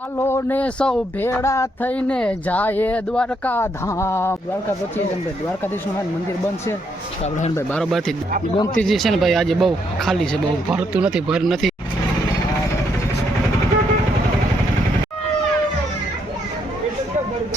ચાલો ને સૌ ભેડા થઈને જાય દ્વારકા ધામ દ્વારકા પછી દ્વારકાધીશ ને ભાઈ હાલ મંદિર બંધ છે. તો આપણે હે બારોબારથી ગોમતીજી છે ને ભાઈ આજે બહુ ખાલી છે બહુ ભરતું નથી ભર નથી.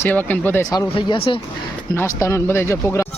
સેવા કેમ્પ બધા ચાલુ થઈ ગયા છે. નાસ્તાનો બધા જે પ્રોગ્રામ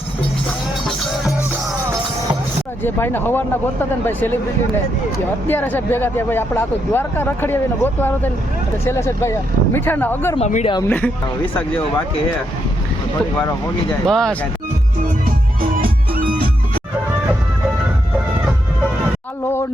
જે ભાઈને હવારના ગોતતા હતા ને ભાઈ સેલિબ્રિટીને એ અત્યારે છે ભેગા થયા. ભાઈ આપણે આખું દ્વારકા રખડી આવીને ગોતવાનું થાય ને એટલે છેલ્લે છે ભાઈ મીઠાના અગરમાં મીડ્યા અમને. વિશાખ જેવો બાકી હે થોડીક વારો પોગી જાય. બસ.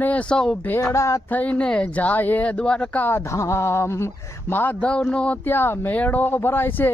ને સૌ ભેળા થઈને જાય દ્વારકા ધામ માધવનો ત્યાં મેળો ભરાય છે.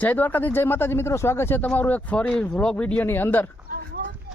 જય દ્વારકાથી જય માતાજી. મિત્રો સ્વાગત છે તમારું એક ફરી વ્લોગ વિડીયોની અંદર.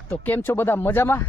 તો કેમ છો બધા? મજામાં?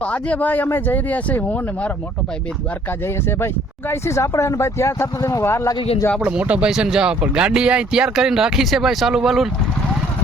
તો આજે ભાઈ અમે જઈ રહ્યા છીએ હું ને મારો મોટો ભાઈ બે દ્વારકા જઈએ છીએ ભાઈ. ગાઈસીસ આપણે ને ભાઈ તૈયાર થતા તેમાં વાર લાગી ગઈ જો આપણો મોટો ભાઈ છે ને જવા પણ ગાડી અહીં તૈયાર કરીને રાખી છે ભાઈ સાલું બાલું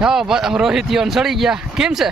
હા રોહિત યોન સડી ગયા. કેમ છે?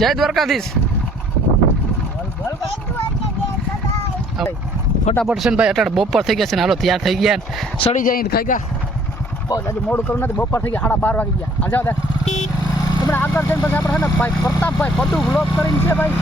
જય દ્વારકાધીશ. ફટાફટ છે ને ભાઈ, અટાણે બપોર થઈ ગયા છે ને હાલો તૈયાર થઈ ગયા સડી જાય ખાઈ ગયા બહુ મોડું કરું નથી બપોર થઈ ગયા, સાડા બાર વાગી ગયા. આ જાઓ હમણાં આગળ જઈને પછી આપણે છે ને ભાઈ પ્રતાપભાઈ બધું બ્લોક કરીને છે ભાઈ.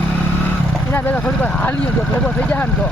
એના ભેગા થોડીક હાલીએ જો, ભેગો થઈ જાય ને તો.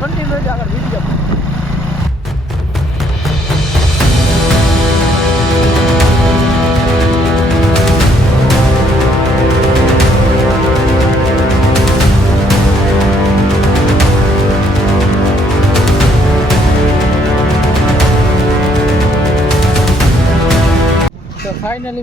કન્ટિન્યુ આગળ વીડિયો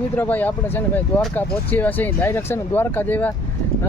મિત્રો ભાઈ આપણે છે ને ભાઈ દ્વારકા પહોંચી ગયા છે ડાયરેક્ટ છે ને દ્વારકા જેવા.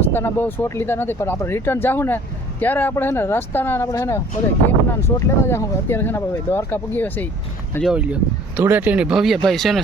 રસ્તાના બહુ શોટ લીધા નથી, પણ આપણે રિટર્ન જાઉં ને, ત્યારે આપણે છે ને રસ્તાના આપણે છે ને બધા કેમ્પના શોટ લેતા જાઉં અત્યારે છે ને ભાઈ દ્વારકા પગી છે જોઈ લ્યો. ધૂળેટીની ભવ્ય ભાઈ છે ને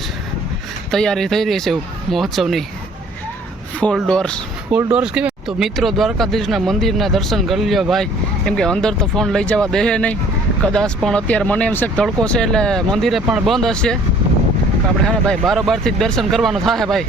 તૈયારી થઈ રહી છે મહોત્સવની. ફૂલ ડોર્સ ફૂલ ડોર્સ કહેવાય તો મિત્રો, દ્વારકાધીશના મંદિરના દર્શન કરી લ્યો ભાઈ. કેમ કે અંદર તો ફોન લઈ જવા દે નહીં. કદાચ પણ અત્યારે મને એમ છે તડકો છે એટલે મંદિરે પણ બંધ હશે. આપણે હા ભાઈ, બારોબારથી જ દર્શન કરવાનું થાય ભાઈ.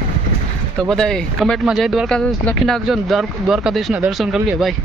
તો બધાય કમેન્ટમાં જય દ્વારકાધીશ લખી નાખજો ને દ્વારકાધીશના દર્શન કરી લ્યો ભાઈ.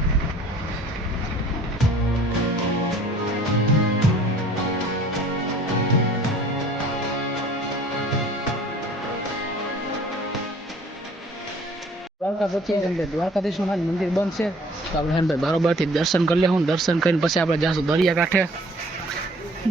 દ્વારકા છે ને મંદિર બંધ છે. તો આપણે હે ને ભાઈ, બારોબારથી દર્શન કરી લેવું દર્શન કરીને પછી આપણે જાશું દરિયા કાંઠે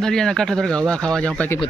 દરિયાના કાંઠે થોડીક હવા ખાવા જાઉં પાછી કે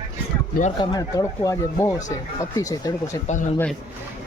દ્વારકામાં તડકો આજે બહુ છે, અતિશય તડકો છે પાછળ ભાઈ.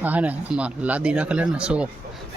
આ હે, ને, આમાં લાદી નાખેલે ને સો.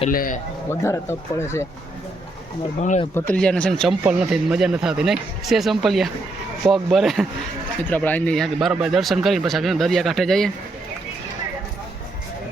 એટલે વધારે તપ પડે છે. અમારે ભણે ભત્રીજાને છે ને ચંપલ નથી, મજા નથી આવતી, નહીં? છે ચંપલિયા? પગ ભરે. મિત્ર, આપણે આવીને અહીંયા બરાબર દર્શન કરીને પછી દરિયા કાંઠે જઈએ.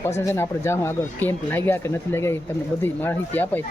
પછી છે ને આપણે જાઉં આગળ કેમ્પ લાગ્યા કે નથી લાગ્યા તમને બધી માહિતી અપાય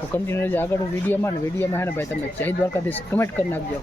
તો કન્ટિન્યુ આગળ વિડીયોમાં ને વિડીયોમાં હે ને ભાઈ તમે જય દ્વારકાધીશ. કમેન્ટ કરી નાખજો.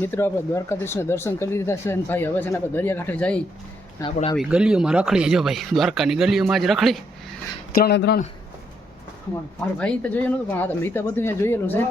મિત્રો આપણે દ્વારકાધીશના દર્શન કરી લીધા છે અને ભાઈ હવે છે ને આપણે દરિયાકાંઠે જઈ ને આપણે આવી ગલીઓમાં રખડીએ. જો ભાઈ દ્વારકાની ગલીઓમાં જ રખડી. ત્રણે ત્રણ. મારો ભાઈ તો જોયેલું નતું પણ આ તો મેં તો બધું અહીંયા જોયેલું છે.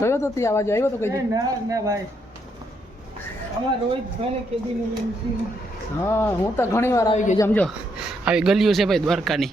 જોયો તો તે આવાજ આવ્યો તો કઈ ભાઈ. હા હું તો ઘણી વાર આવી ગયો સમજો આવી ગલીઓ છે ભાઈ દ્વારકાની.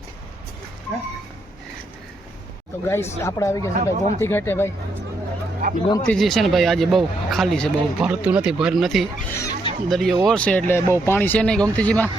તો ગાઈસ આપણે આવી ગયા છે ભાઈ ગોમતી ઘાટે ભાઈ. ગોમતીજી છે ને ભાઈ, આજે બહુ ખાલી છે, બહુ ભરતું નથી, ભર નથી. દરિયો ઓર છે એટલે બહુ પાણી છે નહીં ગોમતીજીમાં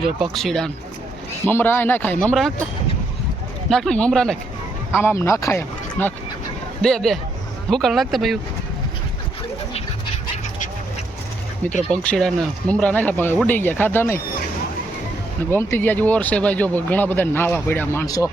જો પક્ષીડાન. મમરા ના ખાય મમરા નાખતા નાખ નહીં, મમરા નાખ. આમ આમ નાખાય આમ નાખ. દે દે. ભૂકળ નાખતા ભાઈ. મિત્રો, પંક્ષીડાને મમરા નાખ્યા, પણ ઉડી ગયા, ખાધા નહીં. ગમતી ગોમતીજી આજે ઓર છે ભાઈ, જો ઘણા બધા નાવા પડ્યા માણસો.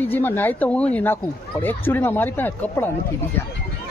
ગોમતીજીમાં નાય તો હું નહીં નાખું. પણ એકચ્યુઅલીમાં મારી પાસે કપડાં નથી બીજા.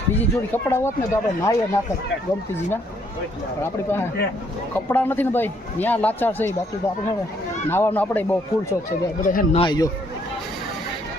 બીજી જોડી કપડાં હોત ને તો આપણે નાઈએ નાખત ગમતીજીના. પણ આપણી પાસે કપડાં નથી ને ભાઈ. ત્યાં લાચાર છે બાકી તો આપણે નાવાનો આપણે બહુ ફૂલ શોખ છે. બધા છે નાય જો.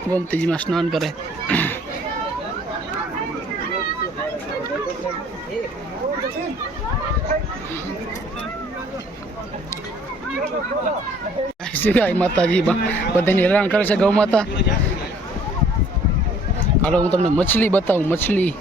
ગમતીજીમાં સ્નાન કરે. શ્રી ગાય માતાજી બધાને હેરાન કરે છે ગૌ માતા. હાલો, હું તમને મછલી બતાવું, મછલી.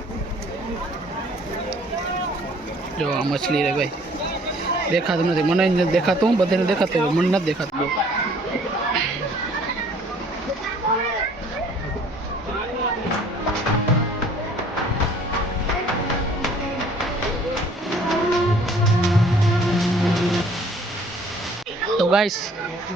જો આ મછલી રે ભાઈ. દેખાતું નથી, મને દેખાતું, બધાને દેખાતું મને નથી દેખાતું. તો ગાઈસ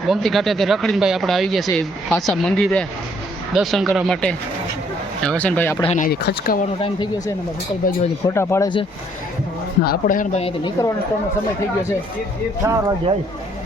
ગોમતી ઘાટે તે રખડીને ભાઈ આપણે આવી ગયા છે પાછા મંદિરે દર્શન કરવા માટે. હવે છે ને ભાઈ આપણે ને ખચકાવાનો ટાઈમ થઈ ગયો છે અને ભૂકલભાઈ જો હજી ફોટા પાડે છે. આપણે છે ને ભાઈ અહીંથી નીકળવાનો સમય થઈ ગયો છે.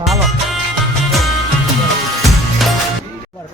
હાલો.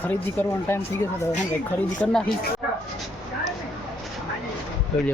ખરીદી કરવાનો ટાઈમ થઈ ગયો છે તો ને ખરીદી કરી નાખી.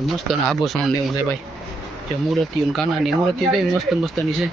મસ્ત આભૂષણ ને એવું છે ભાઈ. જો મૂર્તિઓ ને કાનાની મૂર્તિઓ કઈ મસ્ત મસ્તની છે.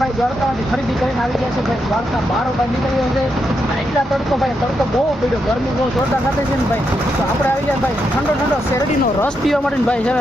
ભાઈ દ્વારકામાંથી ખરીદી કરીને આવી ગયા છે ભાઈ. દ્વારકા બારો ભાઈ નીકળ્યો છે. અને એટલા તડકો ભાઈ, તડકો બહુ પીડ્યો. ગરમી બહુ જોરદાર સાથે છે ને ભાઈ. તો આપણે આવી ગયા ભાઈ, ઠંડો ઠંડો શેરડીનો રસ પીવા માટે ભાઈ છે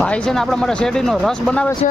ભાઈ છે ને આપણા માટે શેરડીનો રસ બનાવે છે.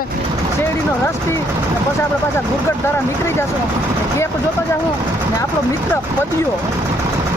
શેરડીનો રસ પી અને પછી આપણે પાછા ગુરગટ દ્વારા નીકળી જશું. કેપ જોતા જાઉં ને આપણો મિત્ર પદ્યો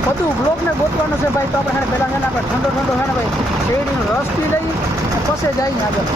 બધું બ્લોકને ગોતવાનું છે ભાઈ. તો આપણે છે પહેલાં છે ને આપણે ઠંડો ઠંડો છે ભાઈ, શેરડીનો રસ પી લઈ અને પછી જઈને આગળ.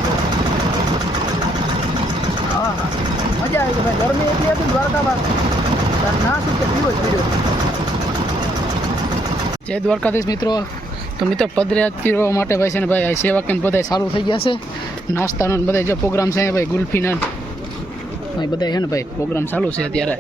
હા હા. મજા આવી ગઈ ભાઈ. ગરમી એટલી હતી દ્વારકામાં. ના કે પીવો પીડ્યો જય દ્વારકાધીશ મિત્રો. તો મિત્રો, પદયાત્રીઓ માટે ભાઈ છે ને ભાઈ સેવા કેમ્પ બધા ચાલુ થઈ ગયા છે. નાસ્તાનો બધા જે પ્રોગ્રામ છે ભાઈ ગુલ્ફીના. બધા છે ને ભાઈ, પ્રોગ્રામ ચાલુ છે અત્યારે.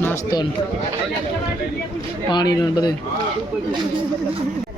નાસ્તો પાણી પાણીનો બધું.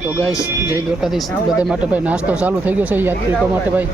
તો ગાઈસ જય દ્વારકાધીશ. બધા માટે ભાઈ નાસ્તો ચાલુ થઈ ગયો છે. યાત્રિકો માટે ભાઈ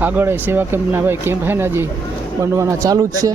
આગળ સેવા કેમ્પના ભાઈ કેમ્પ છે ને હજી બનવાના ચાલુ જ છે.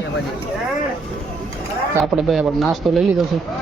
તો આપણે ભાઈ આપણે નાસ્તો લઈ લીધો છે.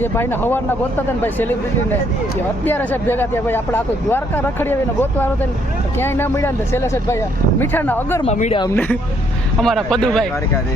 જે ભાઈને હવારના ગોતતા હતા ને ભાઈ સેલિબ્રિટીને એ અત્યારે સાહેબ ભેગા થયા. ભાઈ આપણે આખું દ્વારકા રખડી આવીને હતું ને ક્યાંય ના મળ્યા ને સેલે સાહેબ ભાઈ મીઠાના અગરમાં મળ્યા અમને. અમારા પદુભાઈ.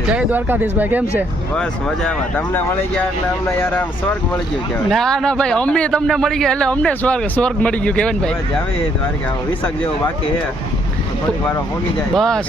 જય દ્વારકાધીશ ભાઈ કેમ છે? બસ મજામાં. તમને મળી ગયા એટલે અમને યાર આમ સ્વર્ગ મળી ગયું ના ના ભાઈ અમને તમને મળી ગયા એટલે અમને સ્વર્ગ સ્વર્ગ મળી ગયું કહેવાય ભાઈ. આવી દ્વારકા વિસક જેવું બાકી છે. બસ.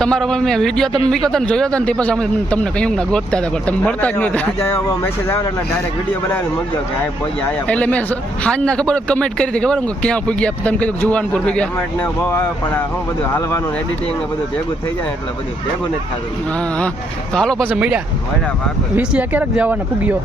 તમારો મેં વીડિયો તમે મૂક્યો હતો ને જોયો હતો ને તે પછી અમે તમને કહ્યું ના ગોતતા હતા પણ તમે મળતા જ નહીં મેસેજ આવે એટલે ડાયરેક્ટ વીડિયો બનાવીને મૂકજો કે આ પહોંચ્યા આયા એટલે મેં હાજના ખબર કમેન્ટ કરી હતી ખબર કે ક્યાં પૂગ્યા? તમે કીધું જુવાનપુર પૂગ્યા. કમેન્ટ ને બહુ આવે પણ આ બધું હાલવાનું એડિટિંગ ને બધું ભેગું થઈ જાય એટલે બધું ભેગું નથી થતું. હા હા. તો હાલો પછી મળ્યા. મળ્યા ભાગો વિસિયા ક્યારેક જવાના? પૂગ્યો.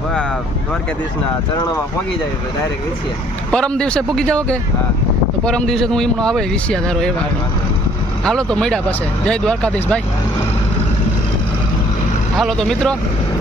દ્વારકાધીશના ચરણોમાં પહોંચી જાય એટલે ડાયરેક્ટ વિસિયા પરમ દિવસે પૂગી જાઓ કે? હા. પરમ દિવસે હું એમનો આવે વિસિયા ધારો એવા. હાલો તો મળ્યા પાસે જય દ્વારકાધીશ ભાઈ. હાલો તો મિત્રો,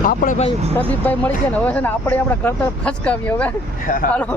આપણે ભાઈ પ્રદીપભાઈ મળી ગયા ને, હવે છે ને આપણે આપણા ઘર તરફ ખસકાવીએ હવે. હાલો.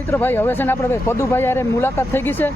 મિત્રો ભાઈ, હવે છે ને આપણે ભાઈ પદુભાઈ યારે મુલાકાત થઈ ગઈ છે.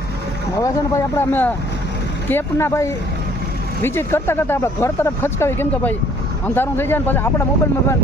હવે છે ને ભાઈ આપણે અમે કેપના ભાઈ વિઝિટ કરતાં કરતાં આપણે ઘર તરફ ખચકાવી કેમ કે ભાઈ, અંધારું થઈ જાય ને, પછી આપણા મોબાઈલમાં પણ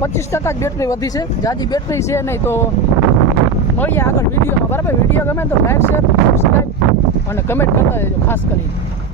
પચીસ ટકા જ બેટરી વધી છે. જાજી બેટરી છે નહીં તો મળીએ આગળ વિડીયોમાં. બરાબર? વીડિયો ગમે તો લાઈક શેર સબસ્ક્રાઈબ અને કમેન્ટ કરતા રહેજો, ખાસ કરીને.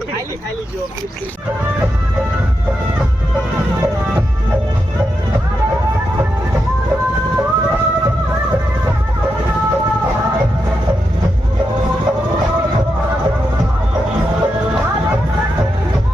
ખાલી ખાલી જો